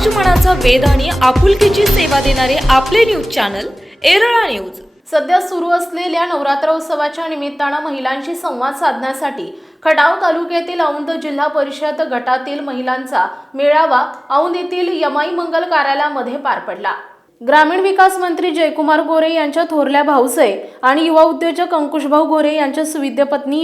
समाज मनाचा आणि आपुलकीची सेवा देणारे आपले न्यूज चॅनल एरळा न्यूज. सध्या सुरू असलेल्या नवरात्र उत्सवाच्या निमित्तानं महिलांशी संवाद साधण्यासाठी खटाव तालुक्यातील औंध जिल्हा परिषद गटातील महिलांचा मेळावा औंध येथील यमाई मंगल कार्यालयामध्ये पार पडला. ग्रामीण विकास मंत्री जयकुमार गोरे यांच्या थोरल्या भाऊसे आणि युवा उद्योजक अंकुशभाऊ गोरे यांच्या सुविद्य पत्नी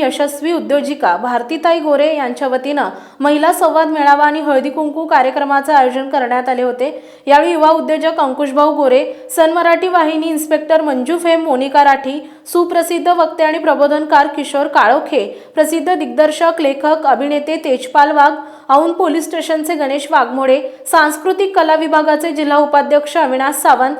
यशस्वी उद्योजिका भारतीताई गोरे यांच्या वतीनं महिला संवाद मेळावा आणि हळदी कुंकू कार्यक्रमाचं आयोजन करण्यात आले होते. यावेळी युवा उद्योजक अंकुशभाऊ गोरे सन मराठी वाहिनी इन्स्पेक्टर मंजू फेम मोनिका राठी सुप्रसिद्ध वक्ते आणि प्रबोधनकार किशोर काळोखे प्रसिद्ध दिग्दर्शक लेखक अभिनेते तेजपाल वाघ औंध पोलीस स्टेशनचे गणेश वाघमोडे सांस्कृतिक कला विभागाचे जिल्हा उपाध्यक्ष अविनाश सावंत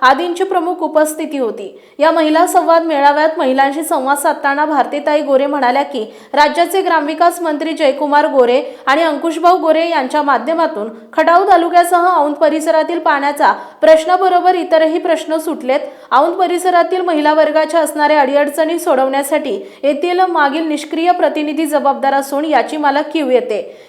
आदींची प्रमुख उपस्थिती होती. या महिला संवाद मेळाव्यात महिलांशी संवाद साधताना भारतीताई गोरे म्हणाल्या की राज्याचे ग्रामविकास मंत्री जयकुमार गोरे आणि अंकुशभाऊ गोरे यांच्या माध्यमातून खटाव तालुक्यासह औंध परिसरातील पाण्याचा प्रश्नाबरोबर इतरही प्रश्न सुटलेत औंध परिसरातील महिला वर्गाच्या असणाऱ्या अडीअडचणी सोडवण्यासाठी येथील मागील निष्क्रिय प्रतिनिधी जबाबदार असून याची मला कीव येते.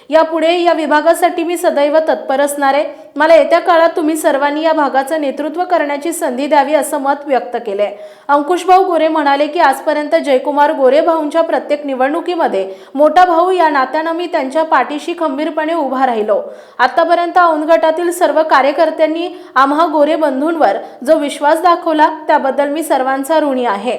यापुढे या विभागासाठी मी सदैव तत्पर असणार आहे. मला येत्या काळात तुम्ही सर्वांनी या भागाचं नेतृत्व करण्याची संधी द्यावी असं मत व्यक्त केले अंकुशभाऊ गोरे म्हणाले की आजपर्यंत जयकुमार गोरे भाऊंच्या प्रत्येक निवडणुकीमध्ये मोठा भाऊ या नात्यानं मी त्यांच्या पाठीशी खंबीरपणे उभा राहिलो. आतापर्यंत औंध गटातील सर्व कार्यकर्त्यांनी आम्हा गोरे बंधूंवर जो विश्वास दाखवला त्याबद्दल मी सर्वांचा ऋणी आहे.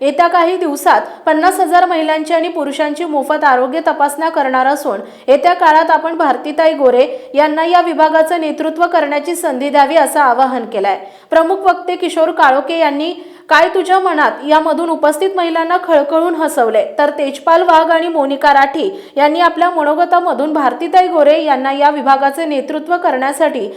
येत्या काही दिवसात पन्नास हजार महिलांची आणि पुरुषांची मोफत आरोग्य तपासण्या करणार असून येत्या काळात आपण भारतीताई गोरे यांना या विभागाचं नेतृत्व करण्याची संधी द्यावी असं आवाहन केलंय. प्रमुख वक्ते किशोर काळोके यांनी काय तुझ्या मनात यामधून उपस्थित महिलांना खळखळून हसवले तर तेजपाल वाघ आणि मोनिका राठी यांनी आपल्या मनोगतामधून भारतीताई गोरे यांना या विभागाचे नेतृत्व करण्यासाठी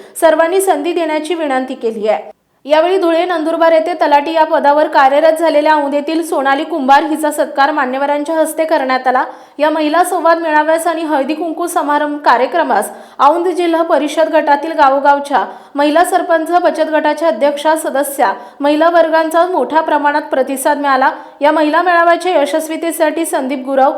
सर्वांनी संधी देण्याची विनंती केली आहे. यावेळी धुळे नंदुरबार येथे तलाठी या पदावर कार्यरत झालेल्या औंधेतील सोनाली कुंभार हिचा सत्कार मान्यवरांच्या हस्ते करण्यात आला. या महिला संवाद मेळाव्यास आणि हळदी कुंकू समारंभ कार्यक्रमास औंध जिल्हा परिषद गटातील गावोगावच्या महिला सरपंच बचत गटाच्या अध्यक्षा सदस्या महिला वर्गांचा मोठ्या प्रमाणात प्रतिसाद मिळाला. या महिला मेळाव्याच्या यशस्वीतेसाठी संदीप गुरव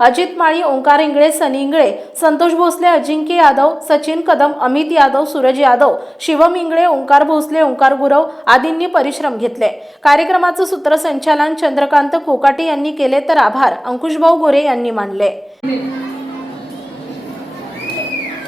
अजित माळी ओंकार इंगळे सनी इंगळे संतोष भोसले अजिंक्य यादव सचिन कदम अमित यादव सूरज यादव शिवम इंगळे ओंकार भोसले ओंकार गुरव आदींनी परिश्रम घेतले. कार्यक्रमाचं सूत्रसंचालन चंद्रकांत कोकाटे यांनी केले तर आभार अंकुशभाऊ गोरे यांनी मानले.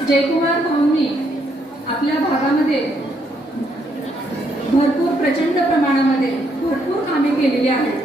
जयकुमार आपल्या भागामध्ये भरपूर प्रचंड प्रमाणामध्ये भरपूर कामे केलेली आहेत.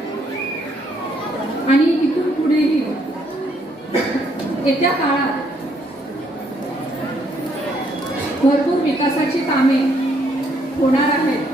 आणि इथून पुढेही येत्या काळात भरपूर विकासाची कामे होणार आहेत.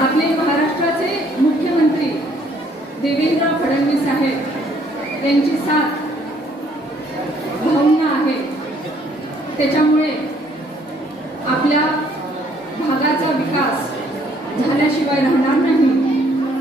आपले महाराष्ट्राचे मुख्यमंत्री देवेंद्र फडणवीस साहेब यांची साथ भावना आहे त्याच्यामुळे आपल्या भागाचा विकास झाल्याशिवाय राहणार नाही.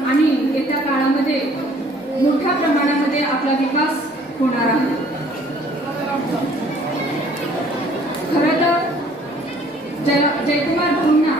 आणि येत्या काळामध्ये मोठ्या प्रमाणामध्ये आपला विकास होणार आहे. खरं तर जय जयकुमार भाऊंना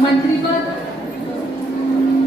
मंत्रीपद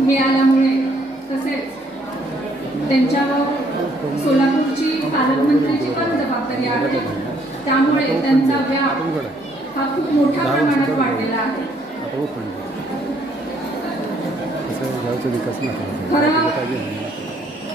मिळाल्यामुळे तसेच त्यांच्यावर सोलापूरची पालकमंत्रीची पण जबाबदारी आहे. त्यामुळे त्यांचा व्याप हा खूप मोठ्या प्रमाणात वाढलेला आहे.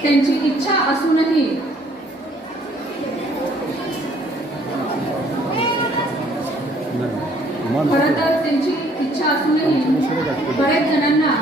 त्यांची इच्छा असूनही खरं तर त्यांची इच्छा असूनही बऱ्याच जणांना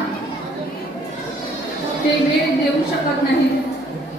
ते वेळ देऊ शकत नाहीत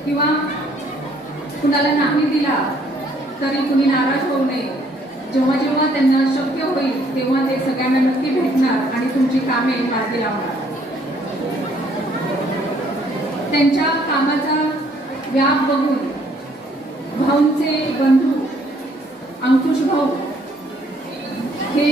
किंवा कुणाला नाही दिला. तरी कुणी नाराज होऊ नये. जेव्हा जेव्हा त्यांना शक्य होईल तेव्हा ते सगळ्यांना नक्की भेटणार आणि तुमची कामे मार्गी लावणार. त्यांच्या कामाचा व्याप बघून भाऊंचे बंधू अंकुश भाऊ हे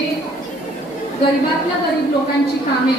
गरीबातल्या गरीब लोकांची कामे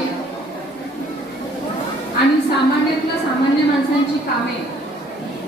आणि सामान्यातल्या सामान्य माणसांची कामे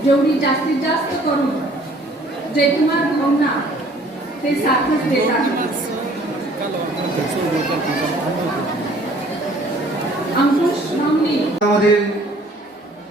जेवढी जास्तीत जास्त करून जयकुमार भावना ते साथच देतात अंकुश भावनी.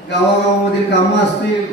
गावागावामधील कामं असतील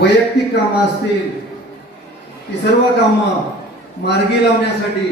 वैयक्तिक कामं असतील ती सर्व कामं मार्गी लावण्यासाठी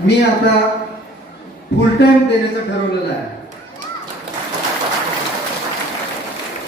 मी आता फुल टाइम देण्याचं ठरवलेलं आहे.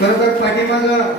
खरं तर पाठीमागं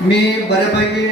मी बऱ्यापैकी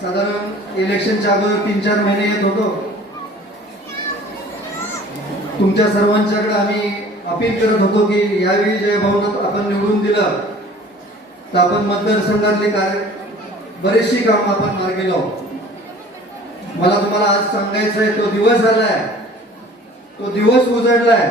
साधारण इलेक्शनच्या अगोदर तीन चार महिने येत होतो. तुमच्या सर्वांच्याकडे आम्ही अपील करत होतो की यावेळी जय भाऊन आपण निवडून दिलं तर आपण मतदारसंघातले कार्य बरेचशी कामं आपण मार्गी लावू. मला तुम्हाला आज सांगायचं आहे तो दिवस आलाय. तो दिवस उजडलाय.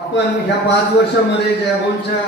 आपण ह्या पाच वर्षामध्ये जयभाऊंच्या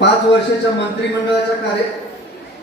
पाच वर्षाच्या मंत्रिमंडळाच्या कार्य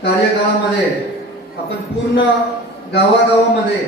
कार्यकाळामध्ये आपण पूर्ण गावागावामध्ये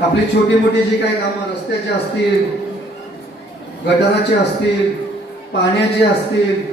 आपली छोटी मोठी जी काही कामं रस्त्याची असतील गटाराची असतील पाण्याची असतील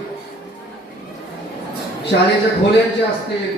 शाळेच्या खोल्यांचे असतील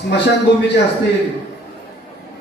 स्मशानभूमीचे असतील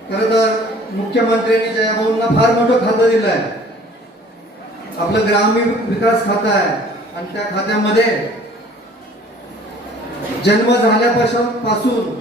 खरं तर मुख्यमंत्र्यांनी जयाभाऊंना फार मोठं खातं दिलं आहे आपलं ग्रामीण विकास खातं आहे. आणि त्या खात्यामध्ये जन्म झाल्यापासून पासून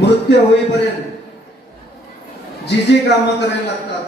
मृत्यू होईपर्यंत जी जी कामं करायला लागतात.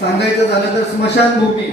सांगायचं झालं तर स्मशानभूमी.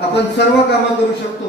आपण सर्व कामं करू शकतो.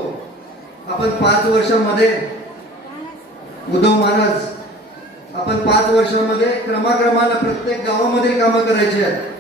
आपण पाच वर्षामध्ये उद्धव महाराज आपण पाच वर्षामध्ये क्रमाक्रमानं प्रत्येक गावामध्ये कामं करायची आहेत.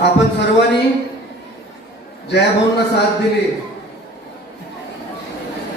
आपण सर्वांनी जयाभाऊंना साथ दिली.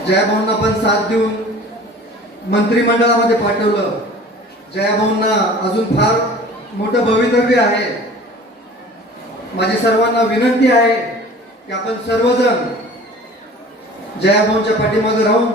जयाभाऊंना पण साथ देऊन मंत्रिमंडळामध्ये पाठवलं. जयाभाऊंना अजून फार मोठं भवितव्य आहे. माझी सर्वांना विनंती आहे की आपण सर्वजण जयाभाऊंच्या पाठीमागे राहून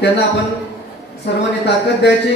त्यांना आपण सर्वांनी ताकद द्यायची.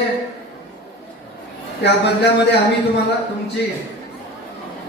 त्या बदल्यामध्ये आम्ही तुम्हाला तुमची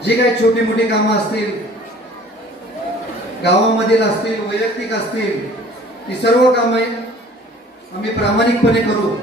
जी काही छोटी मोठी कामं असतील गावामधील असतील वैयक्तिक असतील ती सर्व कामे आम्ही प्रामाणिकपणे करू.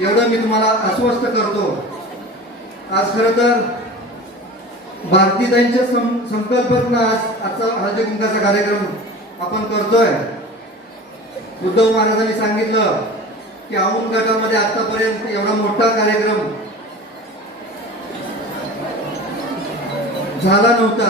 एवढं मी तुम्हाला आश्वस्त करतो. आज खरं तर भारतीताईंच्या सं संकल्पना आज आजचा हळदी कुंकाचा कार्यक्रम आपण करतोय. उद्धव महाराजांनी सांगितलं की औंध गटामध्ये आतापर्यंत एवढा मोठा कार्यक्रम झाला नव्हता.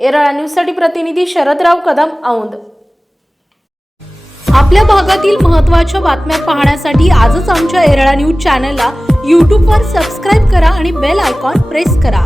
एरळा न्यूजसाठी प्रतिनिधी शरदराव कदम औंद आपल्या भागातील महत्त्वाच्या बातम्या पाहण्यासाठी आजच आमच्या एरळा न्यूज चॅनलला यूट्यूबवर सबस्क्राईब करा आणि बेल आयकॉन प्रेस करा.